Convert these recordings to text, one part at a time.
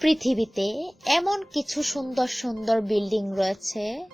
পৃথিবীতে এমন কিছু সুন্দর সুন্দর বিল্ডিং রয়েছে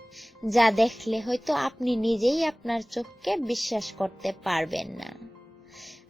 যা দেখলে হয়তো আপনি নিজেই আপনার চোখকে বিশ্বাস করতে পারবেন না।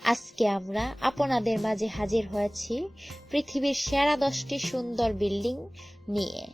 আজকে আমরা আপনাদের মাঝে হাজির হয়েছি পৃথিবীর সেরা দশটি সুন্দর বিল্ডিং নিয়ে।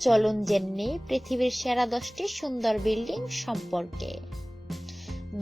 চলুন জেনে পৃথিবীর সেরা দশটি সুন্দর বিল্ডিং সম্পর্কে।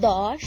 দশ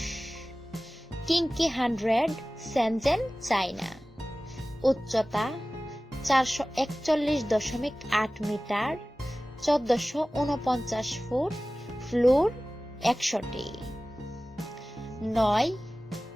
কিংকি হান্ড্রেড, সেনজেন চাইনা উচ্চতা চারশো একচল্লিশ দশমিক আট মিটার, চোদ্দশো উনপঞ্চাশ ফুট, ফ্লোর একশোটি। নয়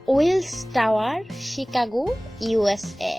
উইলস টাওয়ার, শিকাগো, ইউএসএ।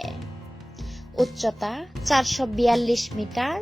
উচ্চতা চারশো বিয়াল্লিশ মিটার,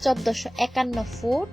চোদ্দশো একান্ন ফুট,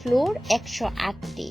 ফ্লোর একশো আটটি।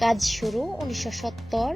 কাজ শুরু উনিশশো সত্তর,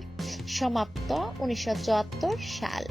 সমাপ্ত উনিশশো চুয়াত্তর সাল।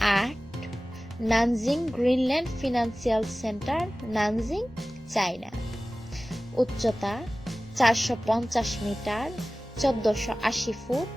আট Nanjing Greenland Financial Center, Nanjing, China. উচ্চতা চারশো পঞ্চাশ মিটার, চোদ্দশো আশি ফুট,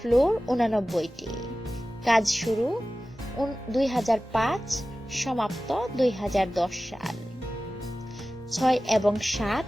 ফ্লোর উনানব্বইটি। কাজ শুরু দুই হাজার পাঁচ, সমাপ্ত দুই হাজার দশ সাল। ছয় এবং সাত,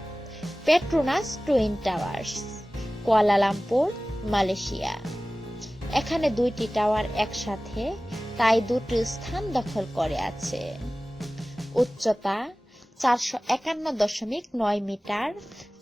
Petronas Twin Towers, Kuala Lumpur, Malaysia. এখানে দুইটি টাওয়ার একসাথে তাই দুটি স্থান দখল করে আছে। উচ্চতা চারশো একান্ন দশমিক নয় মিটার,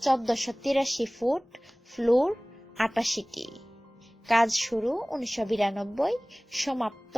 চোদ্দশো তিরাশি ফুট, ফ্লোর আটাশিটি। কাজ শুরু উনিশশো বিরানব্বই, সমাপ্ত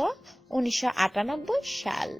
উনিশশো আটানব্বই সাল।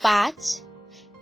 পাঁচ,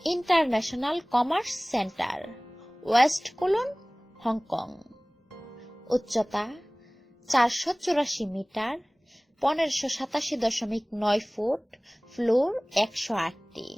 International Commerce Centre, West Kowloon, Hong Kong. উচ্চতা চারশো চুরাশি মিটার পনেরোশো সাতাশি দশমিক নয় ফুট, ফ্লোর একশো আটটি।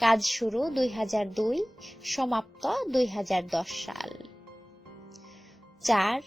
কাজ শুরু দুই হাজার দুই, সমাপ্ত দুই হাজার দশ সাল। চার,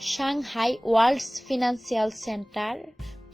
Shanghai World's Financial Center,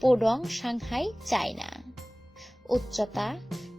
Pudong, Shanghai, China. উচ্চতা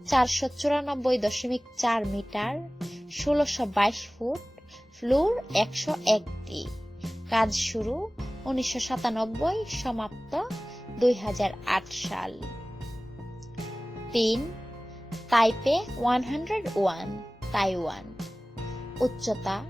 চারশো চুরানব্বই দশমিক চার মিটার, ষোলোশো বাইশ ফুট, ফ্লোর একশো একটি। কাজ শুরু উনিশশো সাতানব্বই, সমাপ্ত দুই হাজার আট সাল। তিন, Taipei One Hundred One, Taiwan. উচ্চতা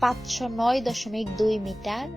পাঁচশো নয় দশমিক দুই মিটার,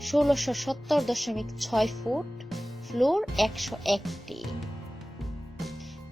ষোলোশো সত্তর দশমিক ছয় ফুট, ফ্লোর একশো একটি।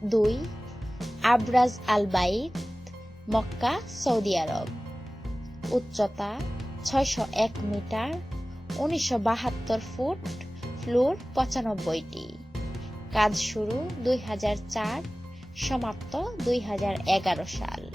দুই, আবরাজ আলবাইদ মক্কা, সৌদি আরব। উচ্চতা ছয়শো এক মিটার, উনিশশো বাহাত্তর ফুট ফ্লোর পঁচানব্বইটি। কাজ শুরু দুই হাজার চার, সমাপ্ত দুই হাজার এগারো সাল।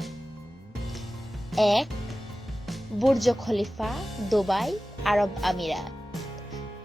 এক, বুর্জ খলিফা, দুবাই, আরব আমিরাত।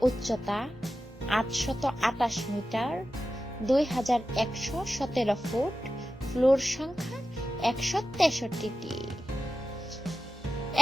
উচ্চতা আটশত আটাশ মিটার, দুই হাজার একশো সতেরো ফুট। ফ্লোর সংখ্যা একশো তেষট্টিটি।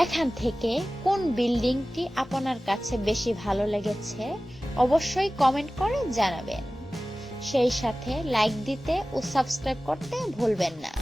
এখান থেকে কোন বিল্ডিংটি আপনার কাছে বেশি ভালো লেগেছে, অবশ্যই কমেন্ট করে জানাবেন। সেই সাথে লাইক দিতে ও সাবস্ক্রাইব করতে ভুলবেন না।